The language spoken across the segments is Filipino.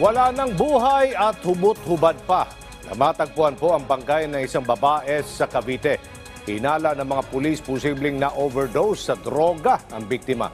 Wala ng buhay at hubot-hubad pa. Namatagpuan po ang bangkay ng isang babae sa Cavite. Hinala ng mga pulis posibleng na-overdose sa droga ang biktima.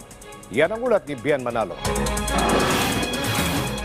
Yan ang ulat ni Bian Manalo.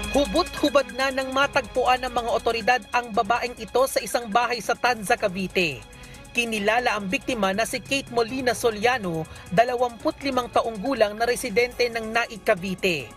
Hubot-hubad na nang matagpuan ng mga otoridad ang babaeng ito sa isang bahay sa Tanza, Cavite. Kinilala ang biktima na si Kate Molina Soliano, 25 taong gulang na residente ng Naik, Cavite.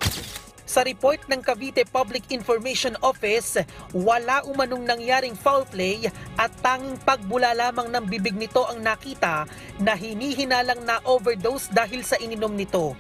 Sa report ng Cavite Public Information Office, wala umanong nangyaring foul play at tanging pagbula lamang ng bibig nito ang nakita na hinihinalang na overdose dahil sa ininom nito.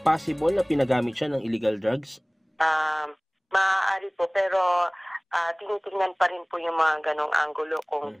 possible na pinagamit siya ng illegal drugs? Um, maaari po, pero ah, tinitingnan pa rin po yung mga ganong angulo kung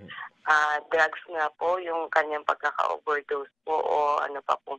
ah, drugs nga po, yung kanyang pagkaka-overdose po o ano pa po,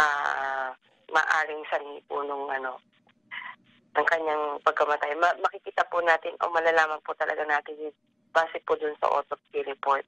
ah, maaring sanhi po nung ano, ng kanyang pagkamatay. Ma- makikita po natin o malalaman po talaga natin yun base po dun sa autopsy report.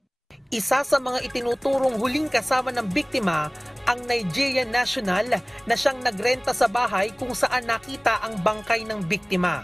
Isa sa mga itinuturong huling kasama ng biktima ang Nigerian national na siyang nagrenta sa bahay kung saan nakita ang bangkay ng biktima.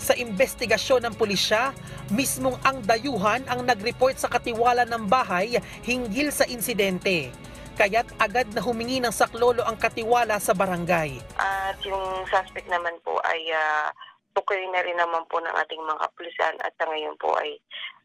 Sa investigasyon ng pulisya, mismong ang dayuhan ang nag-report sa katiwala ng bahay hinggil sa insidente. Kaya't agad na humingi ng saklolo ang katiwala sa barangay. At yung suspect naman po ay uh, tukoy na rin naman po ng ating mga kapulisan at sa ngayon po ay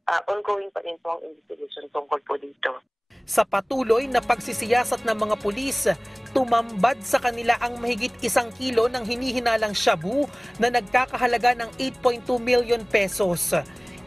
ah, ongoing pa rin po ang investigation tungkol po dito. Sa patuloy na pagsisiyasat ng mga pulis, tumambad sa kanila ang mahigit isang kilo ng hinihinalang shabu na nagkakahalaga ng 8.2 million pesos.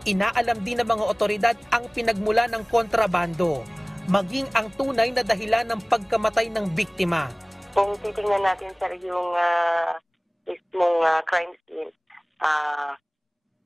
Inaalam din ng mga otoridad ang pinagmula ng kontrabando, maging ang tunay na dahilan ng pagkamatay ng biktima. Kung titingnan natin sir yung ah, mismong ah, crime scene, ah,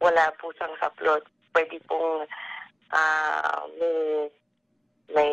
wala po siyang saplot. Pwede pong ah, may, may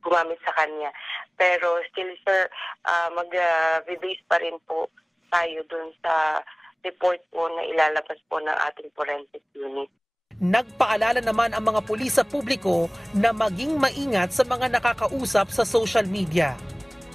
gumamit sa kanya. Pero still sir, ah, mag-base pa rin po tayo dun sa report po na ilalabas po ng ating forensic unit. Nagpaalala naman ang mga pulis sa publiko na maging maingat sa mga nakakausap sa social media.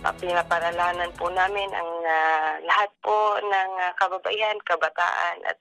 uh, pinaparalanan po namin ang ah, lahat po ng ah, kababaihan, kabataan at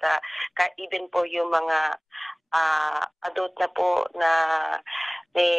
ka- even po yung mga ah, adult na po na may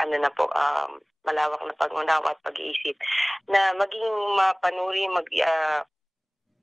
ano na po um, malawak na pag-unawa at pag-iisip na maging mapanuri mag ah,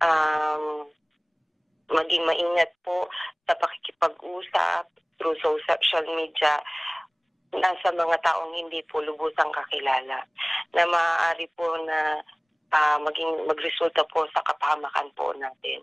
um, maging maingat po sa pakikipag-usap through social media nasa mga taong hindi po lubusang kakilala na maaari po na ah, maging magresulta po sa kapahamakan po natin.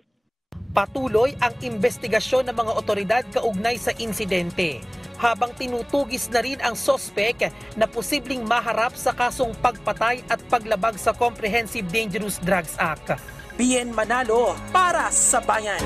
Patuloy ang investigasyon ng mga otoridad kaugnay sa insidente habang tinutugis na rin ang sospek na posibleng maharap sa kasong pagpatay at paglabag sa Comprehensive Dangerous Drugs Act. BN Manalo para sa bayan.